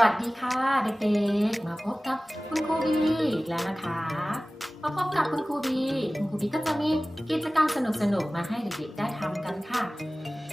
วัสดีค่ะเด็กๆ มาพบกับคุณครูบีแล้วนะคะมาพบกับคุณครูบีคุณครูบีก็จะมีกิจกรรมสนุกๆมาให้เด็กๆได้ทำกันค่ะ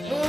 เอ๊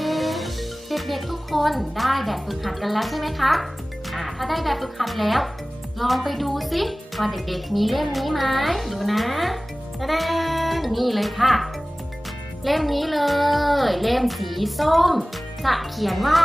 เด็กๆทุกคนได้แบบฝึกหัดกันแล้วใช่ไหมคะอ่าถ้าได้แบบฝึกหัดแล้ว ลองไปดูซิว่าเด็กๆมีเล่มนี้ไหมดูนะตะแดนนี่เลยค่ะ เล่มนี้เลย เล่มสีส้ม จะเขียนว่า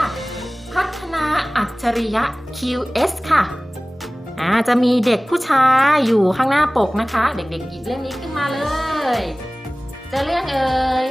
พัฒนาอัจฉริยะ QS ค่ะอ่าจะมีเด็กผู้ชายอยู่ข้างหน้าปกนะคะ เด็กๆหยิบเล่มนี้ขึ้นมาเลย เจอเรื่องเอ่ย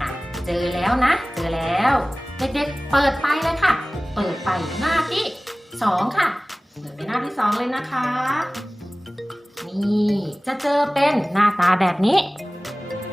อะเจอแล้วนะ เจอแล้ว เด็กๆเปิดไปเลยค่ะ เปิดไปหน้าที่สองค่ะ เปิดไปหน้าที่สองเลยนะคะ นี่จะเจอเป็นหน้าตาแบบนี้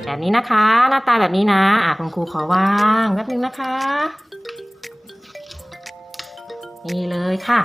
แบบนี้นะคะ หน้าตาแบบนี้นะอะคุณครูขอวางแป๊บนึงนะคะ นี่เลยค่ะ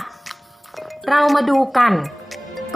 เรามาดูกัน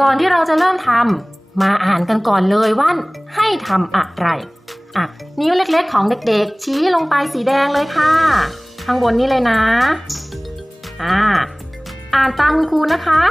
ก่อนที่เราจะเริ่มทำมาอ่านกันก่อนเลยว่าให้ทำอะไรอะนิ้วเล็กๆของเด็กๆ ชี้ลงไปสีแดงเลยค่ะ ข้างบนนี้เลยนะอ่าอ่านตามคุณครูนะคะ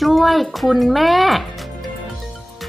ช่วยคุณแม่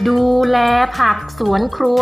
ดูแลผักสวนครัว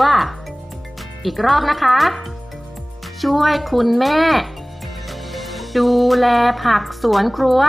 อีกรอบนะคะ ช่วยคุณแม่ ดูแลผักสวนครัว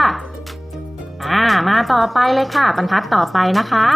อ่า มาต่อไปเลยค่ะ บรรทัดต่อไปนะคะ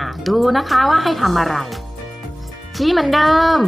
อ่าดูนะคะว่าให้ทำอะไร ชี้เหมือนเดิม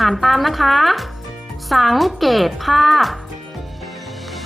อ่านตามนะคะ สังเกตภาพ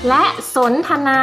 และสนทนา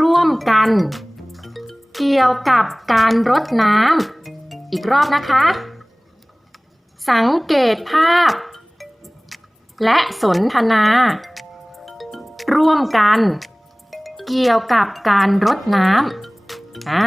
ร่วมกัน เกี่ยวกับการรดน้ำอีกรอบนะคะ สังเกตภาพ และสนทนา ร่วมกัน เกี่ยวกับการรดน้ำอ่า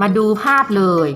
มาดูภาพเลย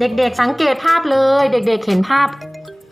เด็กๆสังเกตภาพเลย เด็กๆเห็นภาพ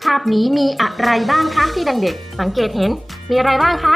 ภาพนี้มีอะไรบ้างคะที่เด็กๆสังเกตเห็นมีอะไรบ้างคะ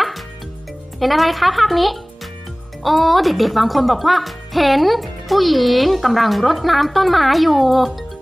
เห็นอะไรคะภาพนี้โอ้เด็กๆบางคนบอกว่า เห็นผู้หญิงกำลังรดน้ำต้นไม้อยู่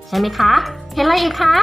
ใช่ไหมคะ เห็นอะไรอีกคะ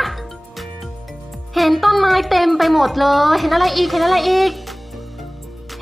เห็นต้นไม้เต็มไปหมดเลย เห็นอะไรอีก เห็นอะไรอีก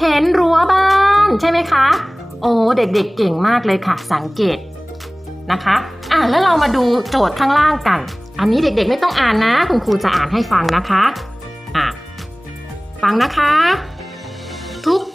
เห็นรั้วบ้านใช่ไหมคะ โอ้เด็กๆเก่งมากเลยค่ะ สังเกตนะคะ อะแล้วเรามาดูโจทย์ข้างล่างกัน อันนี้เด็กๆไม่ต้องอ่านนะ คุณครูจะอ่านให้ฟังนะคะ อะ ฟังนะคะ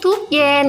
ทุกๆเย็น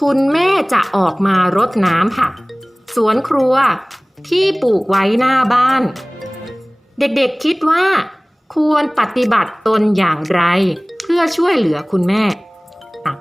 คุณแม่จะออกมารดน้ำค่ะสวนครัวที่ปลูกไว้หน้าบ้าน เด็กๆคิดว่า ควรปฏิบัติตนอย่างไร เพื่อช่วยเหลือคุณแม่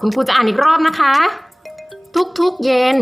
คุณครูจะอ่านอีกรอบนะคะ ทุกๆเย็น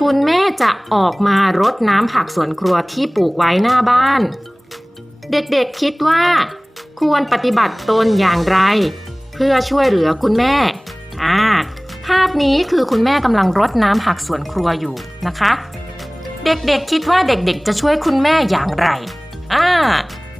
คุณแม่จะออกมารดน้ำผักสวนครัวที่ปลูกไว้หน้าบ้าน เด็กๆคิดว่า ควรปฏิบัติตนอย่างไร เพื่อช่วยเหลือคุณแม่อ่าภาพนี้คือคุณแม่กำลังรดน้ำผักสวนครัวอยู่นะคะ เด็กๆคิดว่าเด็กๆจะช่วยคุณแม่อย่างไรอ่า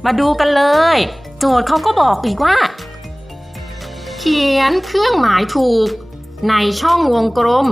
มาดูกันเลย โจทย์เขาก็บอกอีกว่า เขียนเครื่องหมายถูก ในช่องวงกลม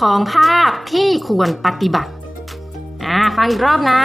ของภาพที่ควรปฏิบัติอ่าฟังอีกรอบนะ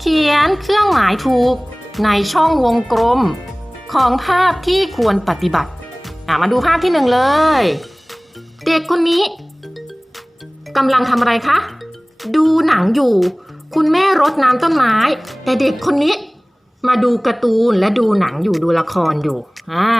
เขียนเครื่องหมายถูก ในช่องวงกลม ของภาพที่ควรปฏิบัติอ่ามาดูภาพที่หนึ่งเลย เด็กคนนี้กำลังทำอะไรคะ ดูหนังอยู่ คุณแม่รดน้ำต้นไม้ แต่เด็กคนนี้ มาดูการ์ตูนและดูหนังอยู่ดูละครอยู่อ่า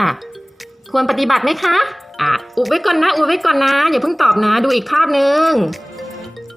ควรปฏิบัติไหมคะอะอุบไว้ก่อนนะอุบไว้ก่อนนะ อย่าเพิ่งตอบนะดูอีกภาพหนึ่ง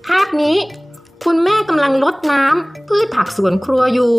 ภาพนี้คุณแม่กำลังรดน้ำพืชผักสวนครัวอยู่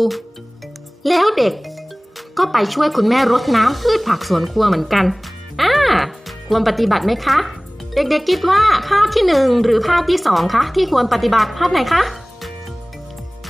แล้วเด็กก็ไปช่วยคุณแม่รดน้ำพืชผักสวนครัวเหมือนกันอ่าควรปฏิบัติไหมคะ เด็กๆคิดว่าภาพที่หนึ่งหรือภาพที่สองคะที่ควรปฏิบัติภาพไหนคะ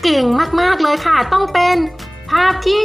เก่งมากๆเลยค่ะ ต้องเป็น ภาพที่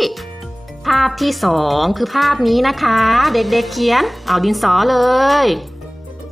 ภาพที่สองคือภาพนี้นะคะ เด็กๆเขียนเอาดินสอเลย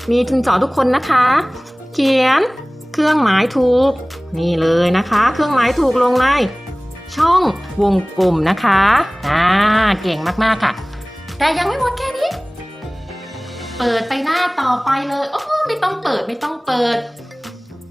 มีดินสอทุกคนนะคะ เขียนเครื่องหมายถูก นี่เลยนะคะ เครื่องหมายถูกลงในช่องวงกลมนะคะอ่าเก่งมากๆค่ะ แต่ยังไม่หมดแค่นี้ เปิดไปหน้าต่อไปเลยโอ้ไม่ต้องเปิดไม่ต้องเปิด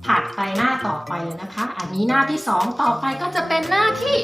ถัดไปหน้าต่อไปเลยนะคะ อันนี้หน้าที่สองต่อไปก็จะเป็นหน้าที่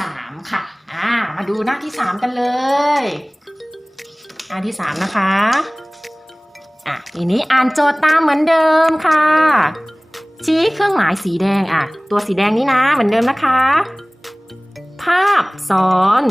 สามค่ะ อ่า มาดูหน้าที่สามกันเลย หน้าที่สามนะคะ อะทีนี้อ่านโจทย์ตามเหมือนเดิมค่ะ ชี้เครื่องหมายสีแดง อะ ตัวสีแดงนี้นะ เหมือนเดิมนะคะ ภาพซ้อน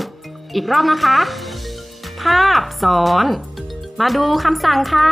อีกรอบนะคะ ภาพซ้อน มาดูคำสั่งค่ะ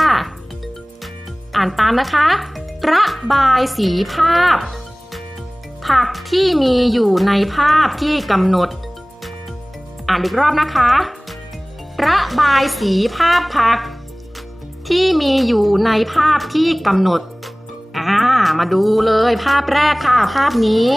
อ่านตามนะคะ ระบายสีภาพ ผักที่มีอยู่ในภาพที่กำหนด อ่านอีกรอบนะคะ ระบายสีภาพผัก ที่มีอยู่ในภาพที่กำหนด อ่า มาดูเลยภาพแรกค่ะ ภาพนี้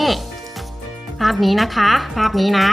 ภาพนี้นะคะ ภาพนี้นะ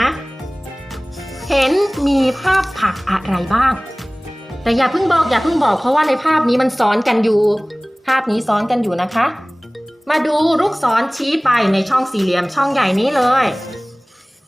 เห็นมีภาพผักอะไรบ้าง แต่อย่าเพิ่งบอกอย่าเพิ่งบอกเพราะว่าในภาพนี้มันซ้อนกันอยู่ ภาพนี้ซ้อนกันอยู่นะคะ มาดูลูกศรชี้ไปในช่องสี่เหลี่ยมช่องใหญ่นี้เลย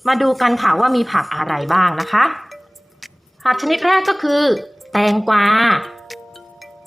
มาดูกันค่ะว่ามีผักอะไรบ้างนะคะ ผักชนิดแรกก็คือ แตงกวา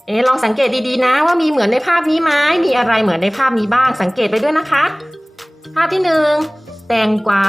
เอ๊ะลองสังเกตดีๆนะ ว่ามีเหมือนในภาพนี้ไหมมีอะไรเหมือนในภาพนี้บ้าง สังเกตไปด้วยนะคะ ภาพที่หนึ่งแตงกวา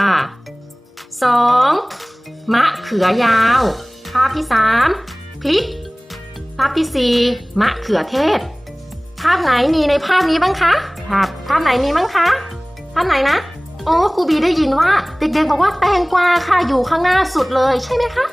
สองมะเขือยาว ภาพที่สามพริก ภาพที่สี่มะเขือเทศาพไหนมีในภาพนี้บ้างคะภาพภาพไหนมีบ้างคะ ภาพไหนนะ โอ้ครูบีได้ยินว่าเด็กๆบอกว่าแตงกวาค่ะอยู่ข้างหน้าสุดเลยใช่ไหมคะ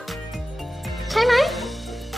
ใช่ไหม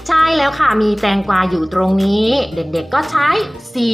ใช่แล้วค่ะมีแตงกวาอยู่ตรงนี้ เด็กๆก็ใช้สี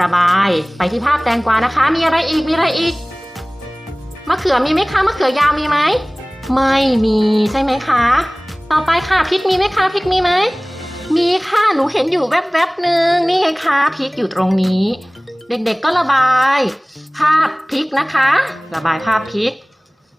ระบายไปที่ภาพแตงกวานะคะ มีอะไรอีกมีอะไรอีกมะเขือมีไหมคะมะเขือยาวมีไหมไม่มีใช่ไหมคะ ต่อไปค่ะพริกมีไหมคะพริกมีไหม มีค่ะหนูเห็นอยู่แวบๆหนึ่งนี่ไงคะพริกอยู่ตรงนี้ เด็กๆก็ระบาย ภาพพริกนะคะ ระบายภาพพริก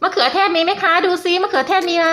มะเขือเทศมีไหมคะ ดูซิมะเขือเทศมีไหม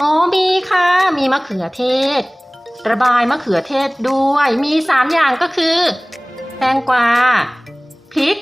อ๋อมีค่ะ มีมะเขือเทศ ระบายมะเขือเทศด้วย มี3อย่างก็คือ แตงกวาพริก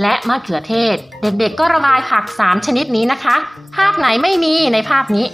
และมะเขือเทศ เด็กๆก็ระบายผัก3ชนิดนี้นะคะ ภาพไหนไม่มีในภาพนี้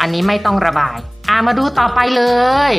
อันนี้ไม่ต้องระบาย อ่ามาดูต่อไปเลย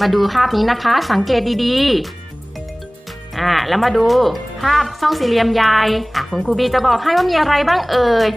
มาดูภาพนี้นะคะ สังเกตดีๆ อ่า แล้วมาดูภาพช่องสี่เหลี่ยมใหญ่อะคุณครูบีจะบอกให้ว่ามีอะไรบ้างเอ่ย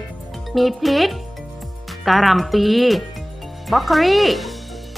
มีพริกกะหล่ำปีบล็อกโคลี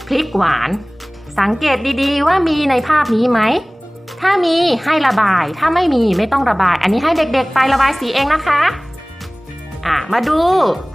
พริกหวาน สังเกตดีๆ ว่ามีในภาพนี้ไหม ถ้ามีให้ระบาย ถ้าไม่มีไม่ต้องระบาย อันนี้ให้เด็กๆไประบายสีเองนะคะ อะ มาดู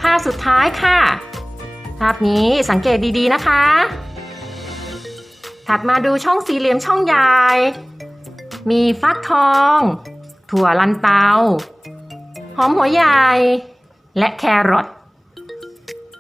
ภาพสุดท้ายค่ะาพนี้สังเกตดีๆนะคะ ถัดมาดูช่องสี่เหลี่ยมช่องใหญ่ มีฟักทอง ถั่วลันเตา หอมหัวใหญ่ และแครอท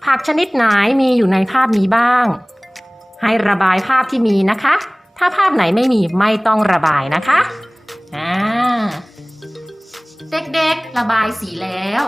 ผักชนิดไหนมีอยู่ในภาพนี้บ้าง ให้ระบายภาพที่มีนะคะ ถ้าภาพไหนไม่มีไม่ต้องระบายนะคะอ่าเด็กๆระบายสีแล้ว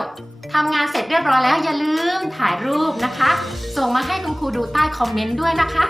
ทำงานเสร็จเรียบร้อยแล้วอย่าลืมถ่ายรูปนะคะ ส่งมาให้คุณครูดูใต้คอมเมนต์ด้วยนะคะ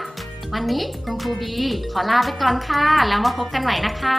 วันนี้คุณครูบีขอลาไปก่อนค่ะ แล้วมาพบกันใหม่นะคะ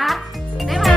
บ๊ายบาย